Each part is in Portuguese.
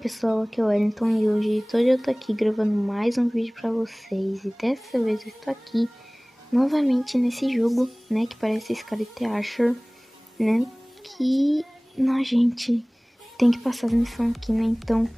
Pessoal, aqui é o Wellington e hoje hoje eu tô aqui gravando mais um vídeo pra vocês e dessa vez eu estou aqui novamente nesse jogo, né, que parece Scarlet Asher, né, que a gente tem que passar a missão aqui, né, então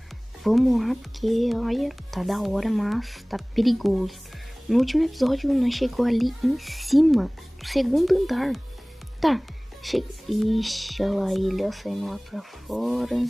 vamos lá porque, olha, tá da hora, mas tá perigoso. No último episódio nós chegou ali em cima, do segundo andar, tá, chega, ixi, olha lá ele, ó, saindo lá pra fora...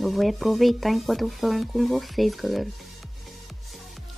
Eu vou aproveitar enquanto eu vou falando com vocês, galera.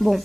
Bom,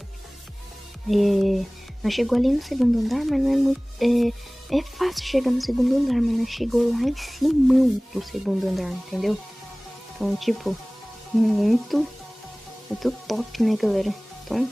é, nós chegou ali no segundo andar, mas não é muito. É, é fácil chegar no segundo andar, mas nós chegou lá em cima do segundo andar, entendeu? Então, tipo, muito, muito top, né, galera? Então,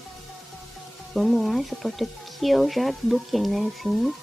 vamos lá, essa porta aqui eu já desbloqueei, né, assim.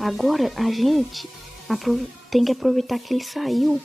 Agora, a gente tem que aproveitar que ele saiu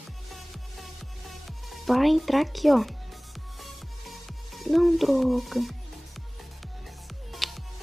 vai entrar aqui, ó. Não, droga.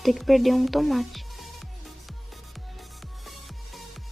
Tem que perder um tomate.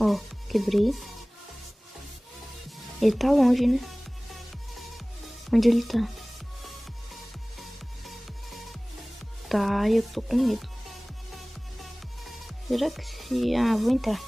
Ó, quebrei. Ele tá longe, né? Onde ele tá? Tá, eu tô com medo. Será que se... Ah, vou entrar.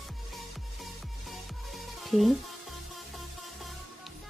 Ok.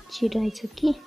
Tirar isso aqui.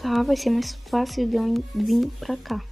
Tá, vai ser mais fácil de eu vir pra cá.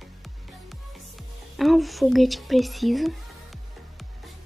Ah, o foguete que precisa.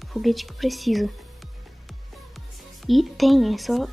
Foguete que precisa. E tem, é só...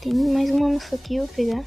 Tem mais uma moça aqui, eu vou pegar.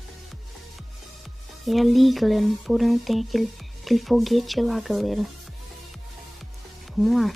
É ali, galera, no porão tem aquele, aquele foguete lá, galera. Vamos lá.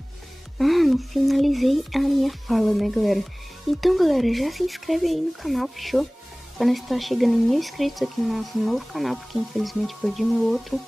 Ah, não finalizei a minha fala, né, galera? Então, galera, já se inscreve aí no canal, fechou? Pra nós estar chegando em mil inscritos aqui no nosso novo canal, porque infelizmente perdi meu outro.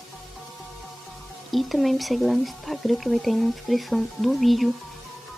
E também me segue lá no Instagram, que vai estar aí na descrição do vídeo.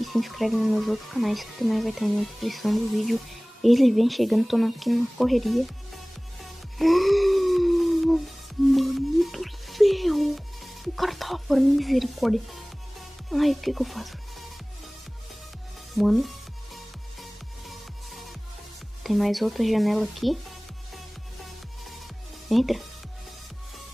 E se inscreve nos meus outros canais, que também vai estar aí na descrição do vídeo. Ele vem chegando, tô aqui na correria. Mano do céu! O cara tava fora, misericórdia. Ai, o que que eu faço? Mano. Tem mais outra janela aqui. Entra.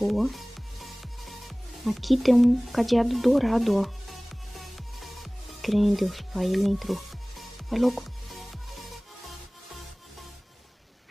Boa. Aqui tem um cadeado dourado, ó. Crê Deus, pai. Ele entrou. Vai louco.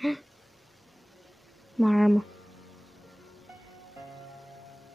Uma arma.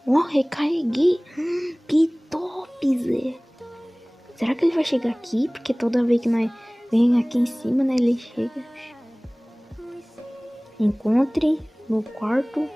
Ó, oh, recarreguei. Que top, Zé. Será que ele vai chegar aqui? Porque toda vez que nós vem aqui em cima, né? Ele chega. Encontre no quarto.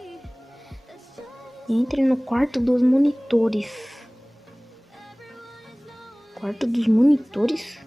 Entre no quarto dos monitores. Quarto dos monitores?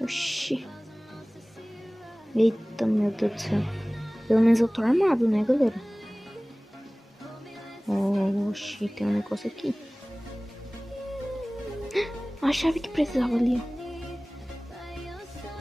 Oxi. Eita, meu Deus do céu. Pelo menos eu tô armado, né, galera? Oxi, tem um negócio aqui. A chave que precisava ali, ó.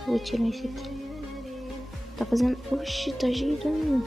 Vou tirar esse aqui. Tá fazendo... Oxi, tá girando.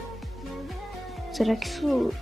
Será que isso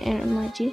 é armadilha?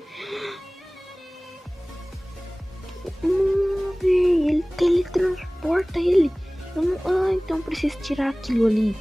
Hum, ele teletransporta ele. Eu não... Ah, então preciso tirar aquilo ali.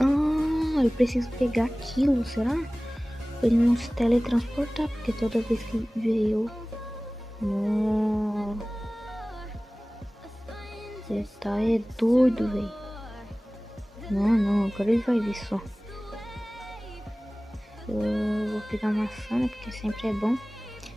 Ah, eu preciso pegar aquilo, será? Ele não se teletransportar, porque toda vez que veio... Nossa. Você tá é doido, velho. Não, não, agora ele vai ver só. Eu vou pegar maçã, né, porque sempre é bom.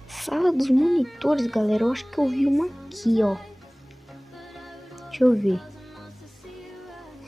Sala dos monitores, galera. Eu acho que eu vi uma aqui, ó. Deixa eu ver.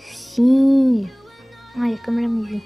Sim. Ai, a câmera me viu.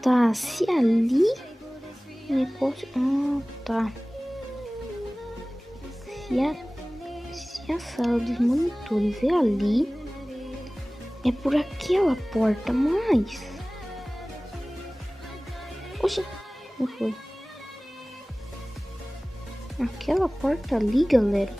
Tá, se ali... Negócio... Ah, tá. Se a a sala dos monitores é ali. É por aquela porta, mas... Oxe, não foi. Aquela porta ali, galera.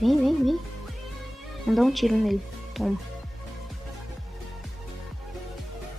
Vem, vem, vem. Vamos dar um tiro nele. Toma.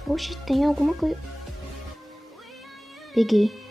Oxe, tem alguma coisa. Peguei.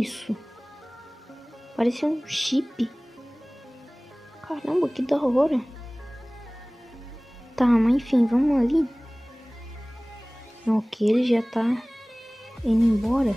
isso? Parece um chip. Caramba, que da hora. Tá, mas enfim, vamos ali. Ok, ele já tá indo embora.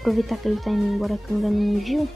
Aproveitar que ele tá indo embora, a câmera não me viu.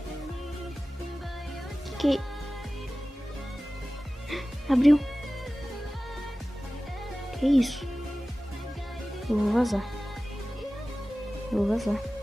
Que que... Abriu. Que isso? Eu vou vazar. Eu vou vazar.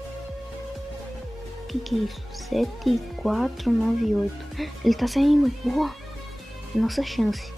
Que que é isso? 7498. Ele tá saindo. Boa. Nossa chance.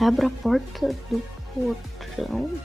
Abra a porta do portão.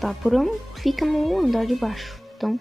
Tá, porão fica no andar de baixo. Então.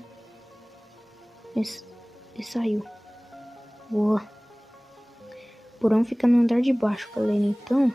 Esse saiu. Boa. Porão fica no andar de baixo, galera. Então.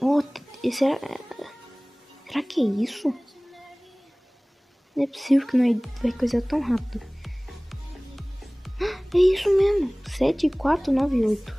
Oh, será. Será que é isso? Não é possível que não vai coisa tão rápido. É isso mesmo. 7498.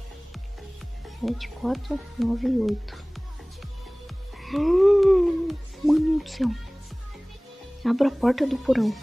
7498. Hum, mano do céu. Abra a porta do porão.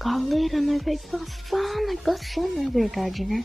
Galera, nós vai passar, nós passamos, na verdade, né?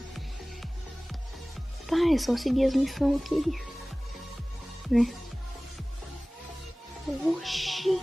Tá, é só seguir as missões aqui. Né? Oxi.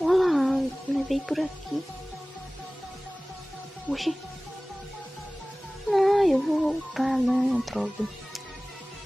Olha lá, veio por aqui. Oxi. Não, eu vou voltar não, droga.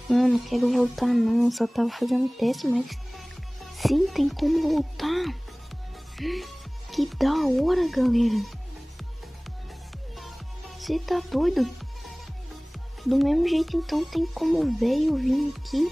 Não, não quero voltar não, só tava fazendo teste, mas sim, tem como voltar. Que da hora, galera. Você tá doido? Do mesmo jeito, então, tem como o velho vir aqui,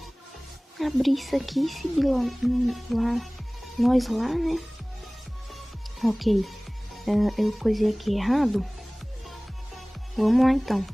abrir isso aqui e seguir lá, lá, nós lá, né? Ok, uh, eu coisei aqui errado. Vamos lá, então.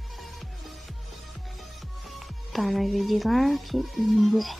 Tá, nós veio de lá aqui. Nossa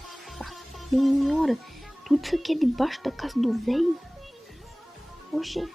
senhora, tudo isso aqui é debaixo da casa do velho? Oxi.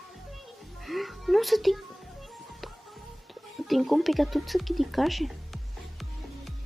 Nossa, tem... Tem como pegar tudo isso aqui de caixa?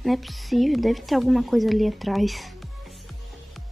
Não é possível, deve ter alguma coisa ali atrás.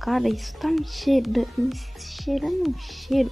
Cara, isso tá me cheirando, me cheirando um cheiro.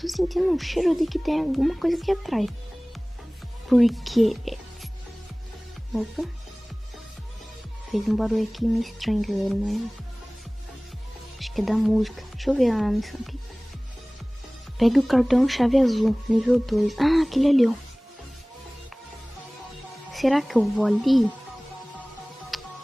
Tô sentindo um cheiro de que tem alguma coisa aqui atrás. Porque... Opa. Fez um barulho aqui meio estranho, galera, mas... Acho que é da música. Deixa eu ver a missão aqui. Pegue o cartão chave azul, nível 2. Ah, aquele ali, ó. Será que eu vou ali?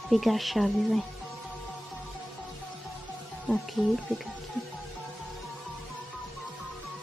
Pegar a chave, vai. Ok, pegar aqui.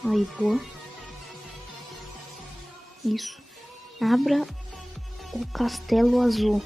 Aí, boa. Isso. Abra o castelo azul.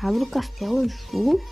Abra o castelo azul?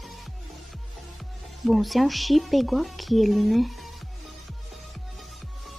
Bom, se é um chip é igual aquele, né?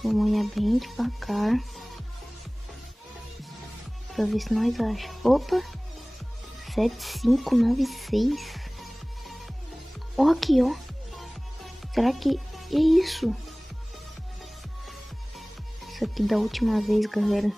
Vamos olhar bem devagar. Pra ver se nós achamos. Opa! 7596. Ó aqui, ó. Será que é isso? Isso aqui da última vez, galera.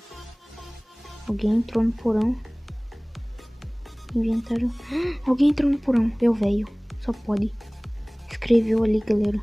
Alguém entrou no porão. Inventário. Alguém entrou no porão. Eu velho. Só pode. Escreveu ali, galera.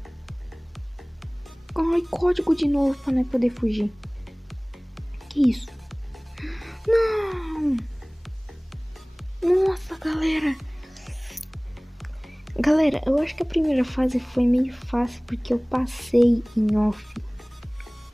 Ai, código de novo pra não poder fugir. Que isso? Não! Nossa, galera! Galera, eu acho que a primeira fase foi meio fácil porque eu passei em off.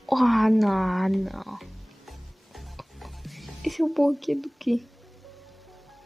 Oh, não, não. Esse é o bom aqui do que?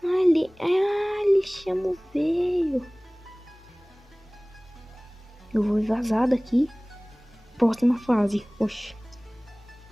Ah, ele, ah, ele chama o veio. Eu vou vazar daqui. Próxima fase. Oxe.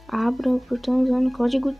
Abra o portão usando código.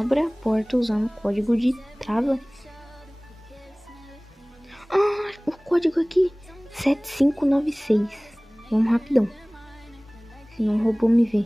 Abra a porta usando código de trava. Código aqui. 7596. Vamos rapidão. Senão o robô me vê.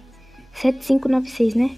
7596, né?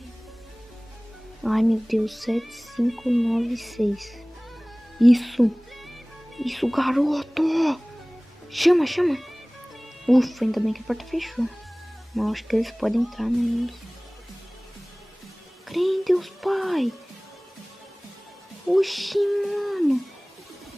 Ai meu Deus, 7596. Isso. Isso, garoto. Chama, chama. Ufa, ainda bem que a porta fechou. Mas acho que eles podem entrar, né? Crê em Deus, pai. Oxi, mano.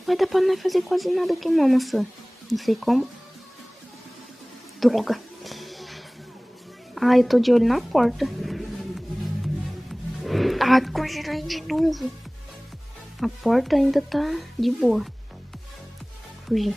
Vai dar pra não fazer quase nada aqui, maçã. Não sei como. Droga. Ah, eu tô de olho na porta. Ah, congelei de novo. A porta ainda tá de boa. Fugir.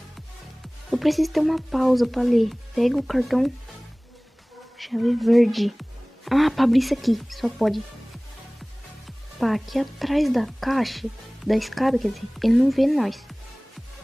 Eu preciso ter uma pausa pra ler. Pega o cartão. Chave verde. Ah, pra abrir isso aqui. Só pode. Aqui atrás da caixa. Da escada, quer dizer. Ele não vê nós.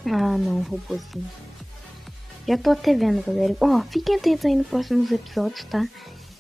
Ah, não, robôzinho. Já tô até vendo, galera. Ó, oh, fiquem atentos aí nos próximos episódios, tá?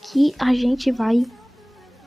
Que a gente vai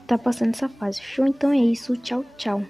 tá passando essa fase. Show? Então é isso. Tchau, tchau.